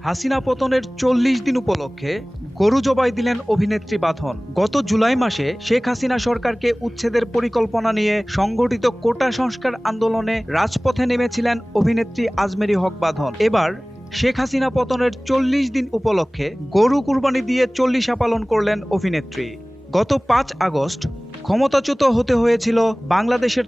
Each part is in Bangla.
হাসিনা পতনের চল্লিশ দিন উপলক্ষে গরু জবাই দিলেন অভিনেত্রী বাঁধন। গত জুলাই মাসে শেখ হাসিনা সরকারকে উচ্ছেদের পরিকল্পনা নিয়ে সংগঠিত কোটা সংস্কার আন্দোলনে রাজপথে নেমেছিলেন অভিনেত্রী আজমেরি হক বাঁধন। এবার শেখ হাসিনা পতনের চল্লিশ দিন উপলক্ষে গরু কুরবানি দিয়ে চল্লিশা পালন করলেন অভিনেত্রী। গত পাঁচ আগস্ট ক্ষমতাচ্যুত হতে হয়েছিল বাংলাদেশের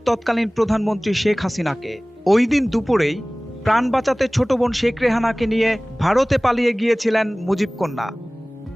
তৎকালীন প্রধানমন্ত্রী শেখ হাসিনাকে। ওই দিন দুপুরেই প্রাণ বাঁচাতে ছোট বোন শেখ রেহানাকে নিয়ে ভারতে পালিয়ে গিয়েছিলেন মুজিব কন্যা।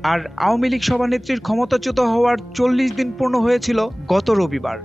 আর আওয়ামী লীগ সভানেত্রীর ক্ষমতাচ্যুত হওয়ার চল্লিশ দিন পূর্ণ হয়েছিল গত রবিবার।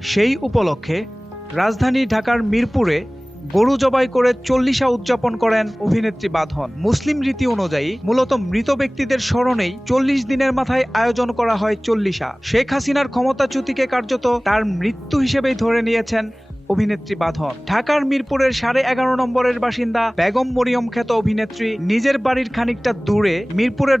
সেই উপলক্ষে রাজধানী ঢাকার মিরপুরে গরু জবাই করে চল্লিশা উদযাপন করেন অভিনেত্রী বাঁধন। মুসলিম রীতি অনুযায়ী মূলত মৃত ব্যক্তিদের স্মরণেই চল্লিশ দিনের মাথায় আয়োজন করা হয় চল্লিশা। শেখ হাসিনার ক্ষমতাচ্যুতিকে কার্যত তার মৃত্যু হিসেবেই ধরে নিয়েছেন অভিনেত্রী বাঁধন ঢাকার মিরপুরের সাড়ে এগারো নম্বরের বাসিন্দা বেগম মরিয়ম খ্যাত অভিনেত্রী নিজের বাড়ির খানিকটা দূরে মিরপুরের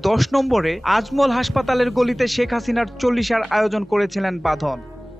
দশ নম্বরে আজমল হাসপাতালের গলিতে শেখ হাসিনার চল্লিশার আয়োজন করেছিলেন বাঁধন।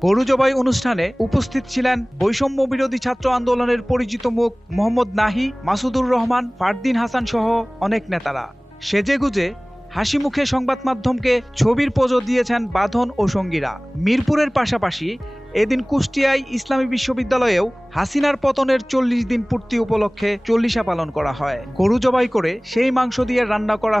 গরু জবাই অনুষ্ঠানে উপস্থিত ছিলেন বৈষম্য বিরোধী ছাত্র আন্দোলনের পরিচিত মুখ মোহাম্মদ নাহি, মাসুদুর রহমান, ফারদিন হাসান সহ অনেক নেতারা। সেজেগুজে হাসি মুখে সংবাদ মাধ্যমকে ছবির পোজো দিয়েছেন বাঁধন ও সঙ্গীরা। মিরপুরের পাশাপাশি এদিন কুষ্টিয়ায় ইসলামী বিশ্ববিদ্যালয়েও হাসিনার পতনের চল্লিশ দিন পূর্তি উপলক্ষে চল্লিশা পালন করা হয়। গরু জবাই করে সেই মাংস দিয়ে রান্না করা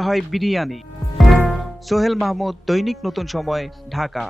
হয় বিরিয়ানি। সোহেল মাহমুদ, দৈনিক নতুন সময়, ঢাকা।